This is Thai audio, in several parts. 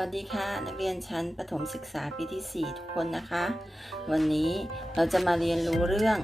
วัสดีค่ะ นักเรียนชั้นประถมศึกษาปีที่ 4 ทุกคนนะคะ วันนี้เราจะมาเรียนรู้เรื่อง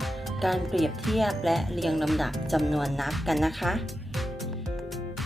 การเปรียบเทียบและเรียงลำดับจำนวนนับกันนะคะ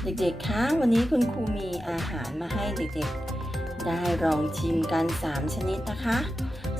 เด็กๆคะวันนี้คุณครูมีอาหารมาให้เด็กๆ ได้ลองชิมกัน 3 ชนิดนะคะ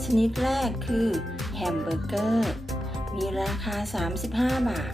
ชนิดแรกคือแฮมเบอร์เกอร์มีราคา 35 บาท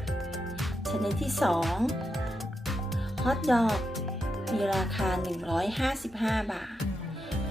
ชนิดที่ 2ฮอทดอก มีราคา 155 บาท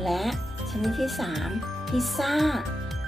และชนิดที่ 3 พิซซ่า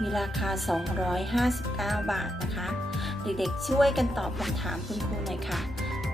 มีราคา 259 บาทนะคะ เด็กๆช่วยกันตอบคำถามคุณครูหน่อยค่ะ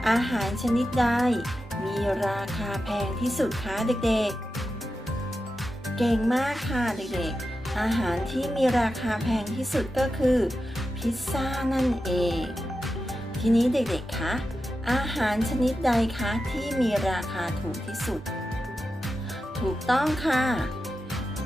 อาหารชนิดใดมีราคาแพงที่สุดคะเด็กๆ เก่งมากค่ะเด็กๆ อาหารที่มีราคาแพงที่สุดก็คือ พิซซ่านั่นเอง ทีนี้เด็กๆคะ อาหารชนิดใดคะที่มีราคาถูกที่สุด ถูกต้องค่ะ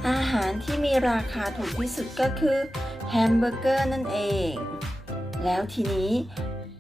อาหารที่มีราคาถูกที่สุดก็คือแฮมเบอร์เกอร์นั่นเอง แล้วทีนี้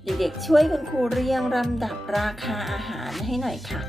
เด็กๆช่วยคุณครูเรียงลำดับราคาอาหารให้หน่อยค่ะ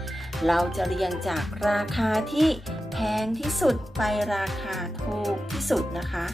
เราจะเรียงจากราคาที่แพงที่สุดไปราคาถูกที่สุดนะคะ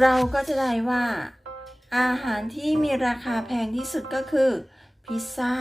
เราก็จะได้ว่า อาหารที่มีราคาแพงที่สุดก็คือ พิซซ่า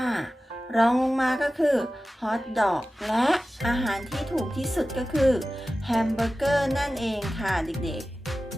รองลงมาก็คือฮอทดอกและอาหารที่ถูกที่สุดก็คือแฮมเบอร์เกอร์นั่นเองค่ะเด็ก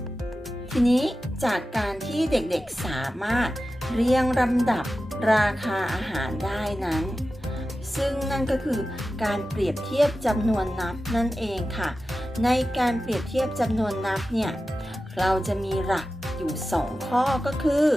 ๆ ทีนี้จากการที่เด็กๆสามารถเรียงลำดับราคาอาหารได้นั้น ซึ่งนั่นก็คือการเปรียบเทียบจำนวนนับนั่นเองค่ะ ในการเปรียบเทียบจำนวนนับเนี่ย เราจะมีหลักอยู่ 2 ข้อก็คือ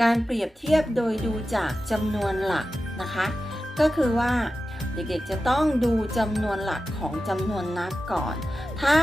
การเปรียบเทียบโดยดูจากจำนวนหลักนะคะ ก็คือว่าเด็กๆจะต้องดูจำนวนหลักของจำนวนนับก่อน ถ้า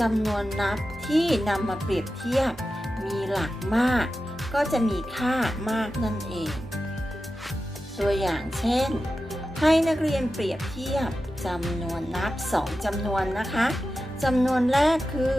จำนวนนับที่นำมาเปรียบเทียบมีหลักมาก ก็จะมีค่ามากนั่นเอง ตัวอย่างเช่น ให้นักเรียนเปรียบเทียบจำนวนนับ 2จำนวนนะคะจำนวนแรกคือ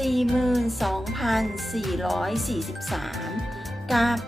42,443 กับ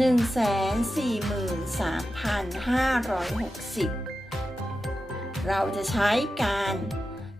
143,560 เราจะใช้การ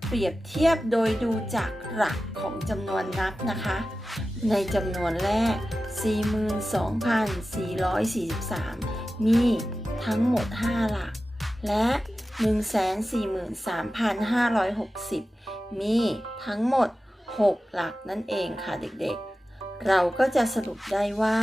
เปรียบเทียบโดยดูจากหลักของจำนวนนับนะคะ ในจำนวนแรก 42,443 มีทั้งหมด 5 หลัก และ 143,560 มีทั้งหมด 6 หลักนั่นเองค่ะเด็กๆ เราก็จะสรุปได้ว่า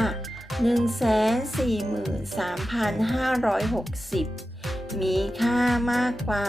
143,560 มีค่ามากกว่า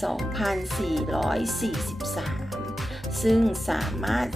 42,443 ซึ่งสามารถ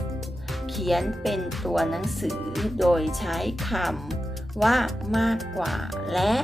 เขียนเป็นตัวหนังสือโดยใช้คำว่ามากกว่า และ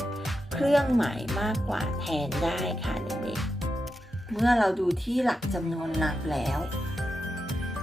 เครื่องหมายมากกว่าแทนได้ค่ะเด็กๆเมื่อเราดูที่หลักจำนวนหลักแล้ว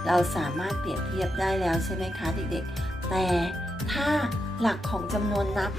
เราสามารถเปรียบเทียบได้แล้วใช่ไหมคะเด็กๆ แต่ถ้าหลักของจำนวนนับ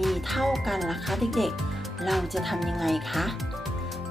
มีเท่ากันล่ะคะเด็กๆ เราจะทำยังไงคะ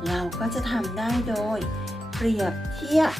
เราก็จะทำได้โดย เปรียบเทียบ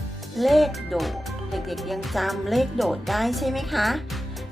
เลขโดด เด็กๆ ยังจำเลขโดดได้ใช่ไหมคะ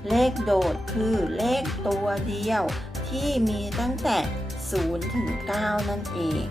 เลขโดดคือเลขตัวเดียวที่มีตั้งแต่0ถึง9นั่นเอง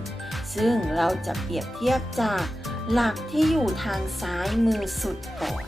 ซึ่งเราจะเปรียบเทียบจาก หลักที่อยู่ทางซ้ายมือสุดก่อน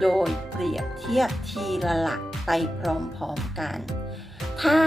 โดยเปรียบเทียบทีละหลักไปพร้อมๆกัน ถ้า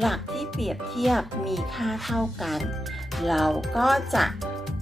หลักที่เปรียบเทียบมีค่าเท่ากัน เราก็จะ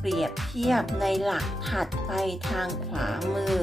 เปรียบเทียบในหลักถัดไปทางขวามือ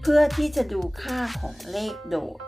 เพื่อที่จะดูค่าของเลขโดด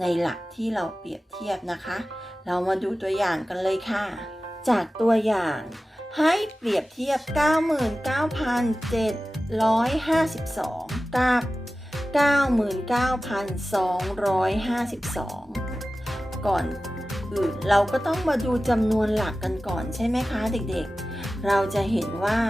ในหลักที่เราเปรียบเทียบนะคะ เรามาดูตัวอย่างกันเลยค่ะ จากตัวอย่าง ให้เปรียบเทียบ 99,752 กับ 99,252 ก่อนอื่นเราก็ต้องมาดูจำนวนหลักกันก่อนใช่ไหมคะเด็กๆ เราจะเห็นว่า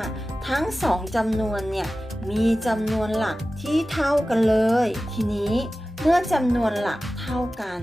ทั้งสองจำนวนเนี่ยมีจำนวนหลักที่เท่ากันเลย ทีนี้เมื่อจำนวนหลักเท่ากัน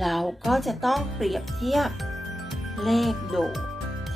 เราก็จะต้องเปรียบเทียบเลขโดด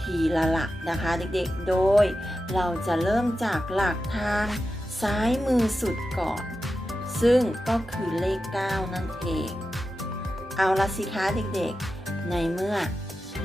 ทีละหลักนะคะเด็กๆ โดย เราจะเริ่มจากหลักทางซ้ายมือสุดก่อน ซึ่งก็คือเลข 9 นั่นเอง เอาละสิคะเด็กๆ ในเมื่อ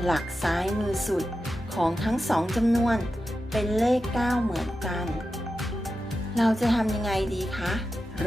หลักซ้ายมือสุดของทั้งสองจำนวนเป็นเลข 9 เหมือนกัน เราจะทำยังไงดีคะ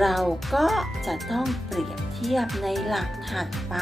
เราก็จะต้องเปรียบเทียบในหลักถัดไป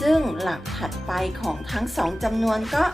ซึ่งหลักถัดไปของทั้งสองจำนวนก็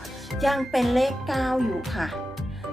ยังเป็นเลข 9 อยู่ค่ะ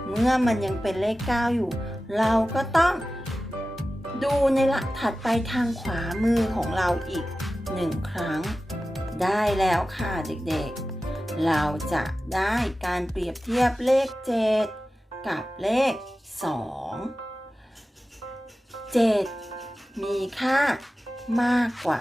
เมื่อมันยังเป็นเลข 9 อยู่ เราก็ต้องดูในหลักถัดไปทางขวามือของเราอีกหนึ่งครั้ง ได้แล้วค่ะเด็กๆ เราจะได้การเปรียบเทียบเลข 7 กับเลข 2 7 มีค่ามากกว่า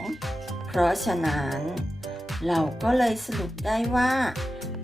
2 เพราะฉะนั้น เราก็เลยสรุปได้ว่า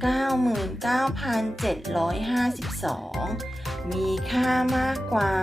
99,752 มีค่ามากกว่า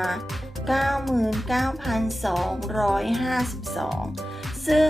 99,252 ซึ่ง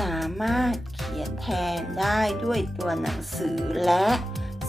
สามารถเขียนแทนได้ด้วยตัวหนังสือและ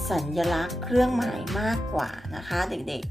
สัญลักษณ์เครื่องหมายมากกว่านะคะเด็ก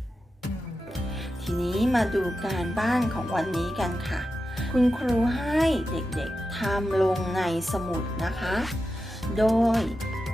ๆ ทีนี้มาดูการบ้านของวันนี้กันค่ะ คุณครูให้เด็กๆทำลงในสมุดนะคะ โดย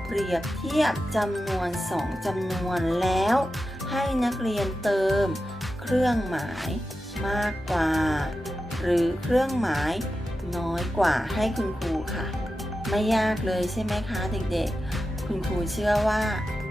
เปรียบเทียบจำนวน 2จำนวนแล้ว ให้นักเรียนเติม เครื่องหมายมากกว่า หรือเครื่องหมายน้อยกว่าให้คุณครูค่ะ ไม่ยากเลยใช่ไหมคะเด็กๆ คุณครูเชื่อว่า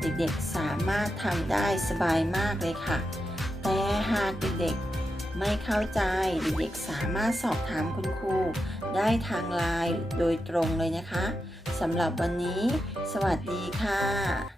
เด็กๆสามารถทำได้สบายมากเลยค่ะ แต่หากเด็กๆ ไม่เข้าใจเด็กๆสามารถสอบถามคุณครู ได้ทางไลน์โดยตรงเลยนะคะสำหรับวันนี้ สวัสดีค่ะ